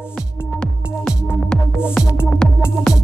Thank you.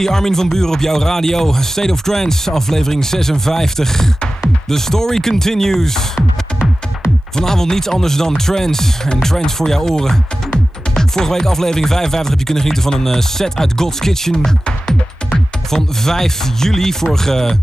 18 juli, Armin van Buren op jouw radio. State of Trance, aflevering 56. The story continues. Vanavond niets anders dan trance en trance voor jouw oren. Vorige week aflevering 55 heb je kunnen genieten van een eh, set uit God's Kitchen. Van 5 juli, vorige...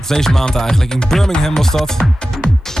Of deze maand eigenlijk. In Birmingham was dat.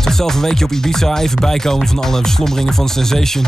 Ik zelf een weekje op Ibiza. Even bijkomen van alle slommeringen van Sensation.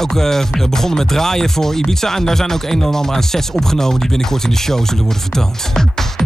Ook uh, begonnen met draaien voor Ibiza. En daar zijn ook een en ander aan sets opgenomen die binnenkort in de show zullen worden vertoond.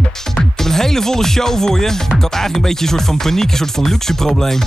Ik heb een hele volle show voor je. Ik had eigenlijk een beetje een soort van paniek, een soort van luxe probleem.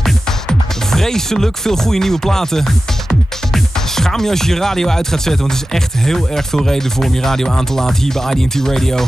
Vreselijk veel goede nieuwe platen. Schaam je als je je radio uit gaat zetten, want het is echt heel erg veel reden voor om je radio aan te laten hier bij IDT Radio.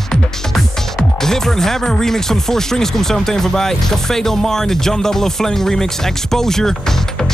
De Hiver and Haver remix van Four Strings komt zo meteen voorbij. Café Del Mar en de John Double Fleming remix. Exposure.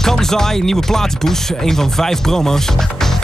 Kanzai, nieuwe platenpoes. Een van vijf promo's.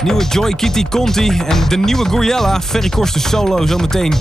Nieuwe Joy Kitty Conti en de nieuwe Goriella. Ferry Korsten solo zometeen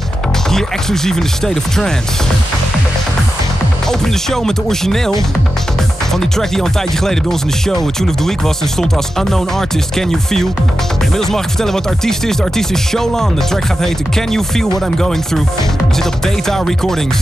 hier exclusief in de State of Trance. Open de show met de origineel van die track die al een tijdje geleden bij ons in de show Tune of the Week was en stond als Unknown Artist Can You Feel. Inmiddels mag ik vertellen wat de artiest is. De artiest is Sholan. De track gaat heten Can You Feel What I'm Going Through. We zit op Data Recordings.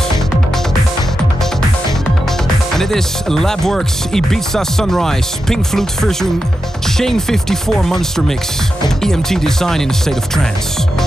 En dit is Labworks Ibiza Sunrise Pink Flute featuring Shane 54 Monster Mix op EMT Design in the State of Trance.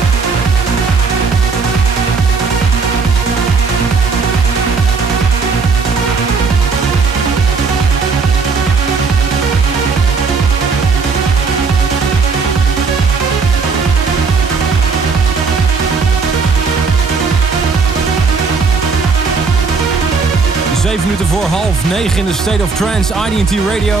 9 in de State of Trance, IDT Radio.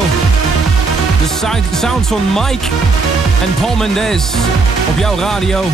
De sounds van Mike en Paul Mendes op jouw radio.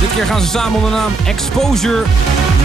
Dit keer gaan ze samen onder de naam Exposure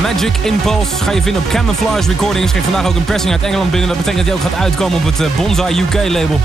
Magic Impulse. Ga je vinden op Camouflage Recordings. Krijg vandaag ook een pressing uit Engeland binnen. Dat betekent dat hij ook gaat uitkomen op het eh, Bonsai UK label.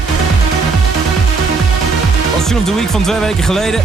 Was Tune of the Week van twee weken geleden.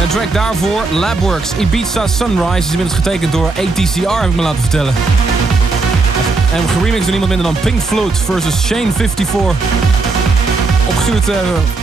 En track daarvoor, Labworks, Ibiza Sunrise, is inmiddels getekend door ATCR, heb ik me laten vertellen. En geremixed door niemand minder dan Pink Floyd versus Shane 54. Opgestuurd uh,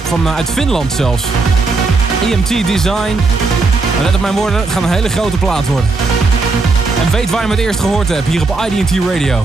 van, uh, uit Finland zelfs. EMT Design. Let op mijn woorden, het gaat een hele grote plaat worden. En weet waar je het eerst gehoord hebt, hier op IDT Radio.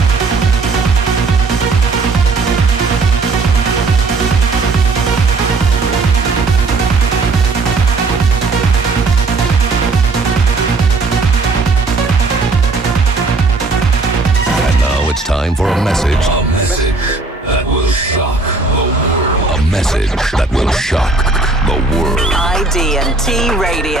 Message. A message that will shock the world. A message that will shock the world. ID&T Radio.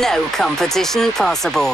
No competition possible.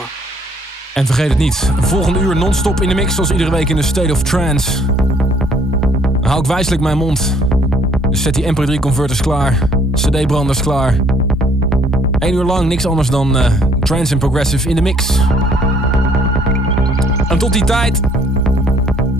En vergeet het niet, volgende uur non-stop in de mix zoals iedere week in de State of Trance. Dan hou ik wijselijk mijn mond. Dus zet die MP3 converters klaar, CD-branders klaar. Eén uur lang niks anders dan uh, trance en progressive in de mix. En tot die tijd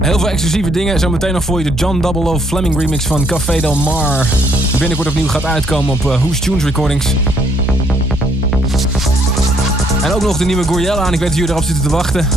Heel veel exclusieve dingen. Zometeen nog voor je de John Double O Fleming remix van Café Del Mar. Binnenkort opnieuw gaat uitkomen op uh, Who's Tunes Recordings. En ook nog de nieuwe Goriella aan. Ik weet dat jullie erop zitten te wachten.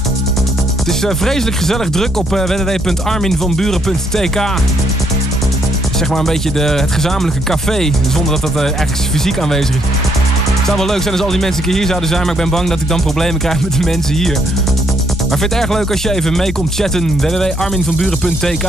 Het is uh, vreselijk gezellig druk op uh. Zeg maar een beetje de, het gezamenlijke café. Zonder dat dat eigenlijk fysiek aanwezig is. Het zou wel leuk zijn als al die mensen hier zouden zijn. Maar ik ben bang dat ik dan problemen krijg met de mensen hier. Maar vind het erg leuk als je even mee komt chatten. www.arminvanburen.tk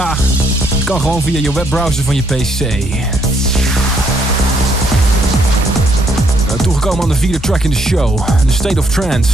Het kan gewoon via je webbrowser van je PC. Nou, toegekomen aan de vierde track in de show. The State of Trance.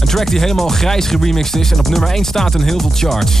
Een track die helemaal grijs geremixed is en op nummer 1 staat in heel veel charts.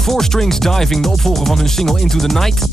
Four Strings Diving, de opvolger van hun single Into the Night.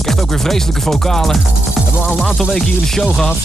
Krijgt ook weer vreselijke vocalen. Hebben we al een aantal weken hier in de show gehad.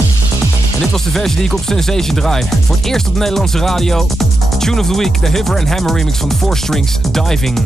En dit was de versie die ik op Sensation draai. Voor het eerst op de Nederlandse radio. Tune of the Week, de Hiver and Hammer remix van Four Strings Diving.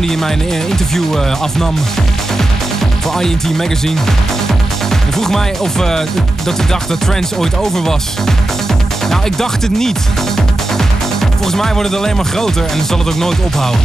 Die in mijn interview afnam voor INT Magazine. Hij vroeg mij of dat ik dacht dat trance ooit over was. Nou, ik dacht het niet. Volgens mij wordt het alleen maar groter en zal het ook nooit ophouden.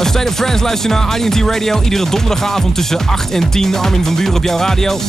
A State of Trance luister naar IDT Radio. Iedere donderdagavond tussen 8 en 10. Armin van Buren op jouw radio.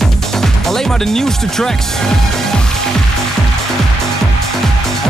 Alleen maar de nieuwste tracks.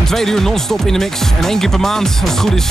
En twee uur non-stop in de mix. En één keer per maand, als het goed is.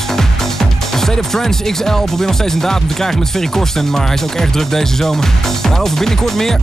State of Trance XL probeert nog steeds een datum te krijgen met Ferry Korsten. Maar hij is ook erg druk deze zomer. Daarover binnenkort meer.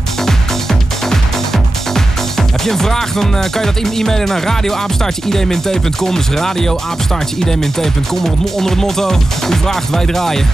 Heb je een vraag, dan eh, kan je dat e-mailen naar radioapenstaartje-id-t.com. Dus radioapenstaartje-id-t.com onder het motto U vraagt, wij draaien.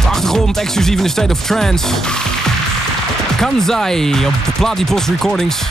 de achtergrond, exclusief in de State of Trance. Kanzai op Platypus Recordings.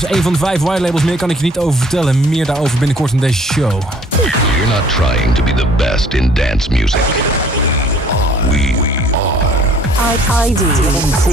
Dus een van de vijf white labels. Meer kan ik je niet over vertellen. Meer daarover binnenkort in deze show. You're not trying to be the best in dance music. We are. IDT.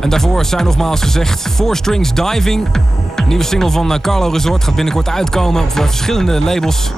En daarvoor zijn nogmaals gezegd Four Strings Diving. nieuwe single van eh, Carlo Resort gaat binnenkort uitkomen op eh, verschillende labels.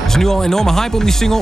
Er is nu al een enorme hype om die single.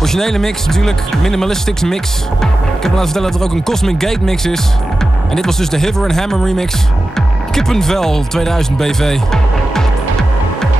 Originele mix natuurlijk, minimalistic mix. Ik heb me laten vertellen dat er ook een Cosmic Gate mix is. En dit was dus de Hiver and Hammer remix. Kippenvel 2000 BV.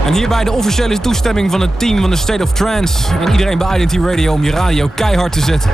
En hierbij de officiële toestemming van het team van de State of Trance. En iedereen bij Identity Radio om je radio keihard te zetten.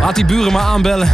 Laat die buren maar aanbellen.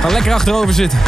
Ga lekker achterover zitten.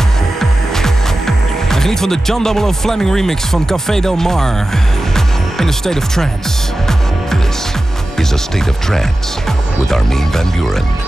En geniet van de John Double Fleming remix van Café Del Mar. In a State of Trance. This is a State of Trance with Armin van Buren.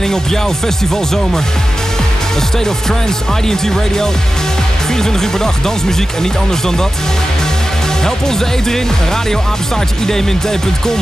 Op jouw festivalzomer. A State of Trance, IDT Radio. 24 uur per dag, dansmuziek en niet anders dan dat. Help ons de eten in, radioapenstaartje id-t.com.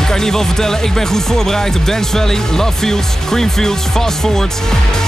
Ik kan in ieder geval vertellen, ik ben goed voorbereid op Dance Valley, Love Fields, Creamfields, Fast Forward,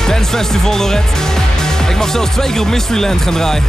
Dance Festival Lorette. Ik mag zelfs twee keer op Mysteryland gaan draaien.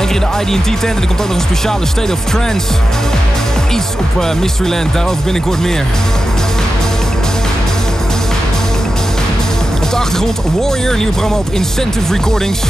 Eén keer in de IDT tent en er komt ook nog een speciale State of Trance. Iets op uh, Mysteryland, daarover binnenkort meer. Op de achtergrond Warrior, nieuwe promo op Incentive Recordings.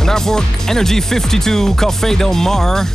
En daarvoor Energy 52 Café Del Mar.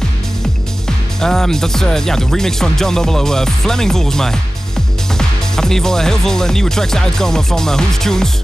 Um, dat is uh, ja, de remix van John Double uh, Fleming volgens mij. Gaat in ieder geval heel veel nieuwe tracks uitkomen van Who's Tunes.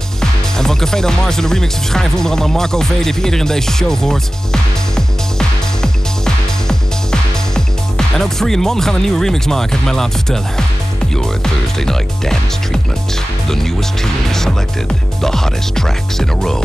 En van Café Del Mar zullen de remix verschijnen van onder andere Marco V. Die heb je eerder in deze show gehoord. En ook 3-in-1 gaan een nieuwe remix maken, heb ik mij laten vertellen. Your Thursday night dance treatment. The newest tunes selected. The hottest tracks in a row.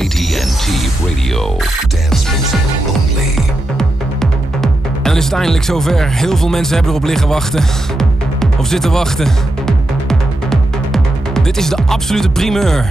IDNT Radio. Dance music only. En dan is het eindelijk zover. Heel veel mensen hebben erop liggen wachten. Of zitten wachten. Dit is de absolute primeur.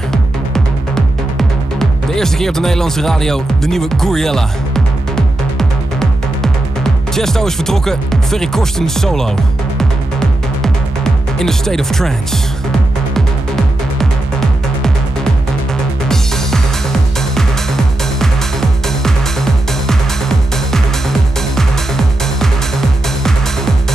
De eerste keer op de Nederlandse radio. De nieuwe Guriella. Chesto is vertrokken. Ferry Korsten solo. In the state of trance.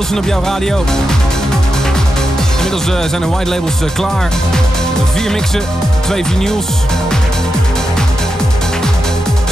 Wilson op jouw radio. Inmiddels uh, zijn de white labels uh, klaar. Vier mixen, twee vinyls.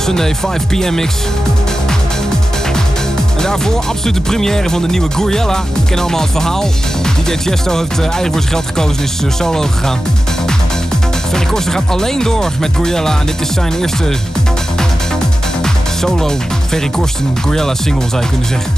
Sunday 5 p.m. mix. En daarvoor absolute première van de nieuwe Guriella. We kennen allemaal het verhaal. DJ Chesto heeft uh, eigen voor zijn geld gekozen en is solo gegaan. Ferry Korsten gaat alleen door met Guriella. En dit is zijn eerste solo Ferry Korsten Guriella single zou je kunnen zeggen.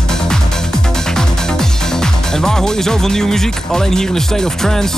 En waar hoor je zoveel nieuwe muziek? Alleen hier in de State of Trance.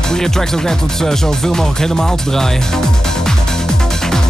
Probeer tracks ook net tot uh, zoveel mogelijk helemaal te draaien.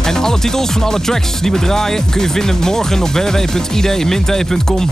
En alle titels van alle tracks die we draaien kun je vinden morgen op www.id-t.com.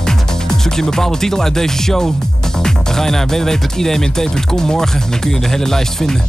Zoek je een bepaalde titel uit deze show, dan ga je naar www.id-t.com morgen en dan kun je de hele lijst vinden.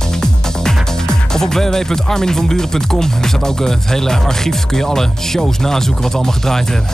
Of op www.arminvanburen.com. Er staat ook het hele archief. Kun je alle shows nazoeken wat we allemaal gedraaid hebben.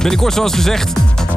Binnenkort, zoals gezegd,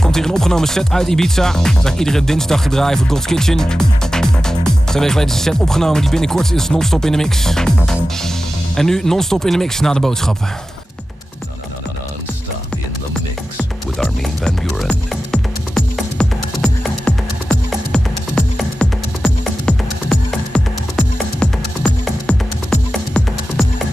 komt hier een opgenomen set uit Ibiza. Dat is iedere dinsdag te draaien voor God's Kitchen. Twee weken geleden is set opgenomen die binnenkort is non-stop in de mix. En nu non-stop in de mix na de boodschappen.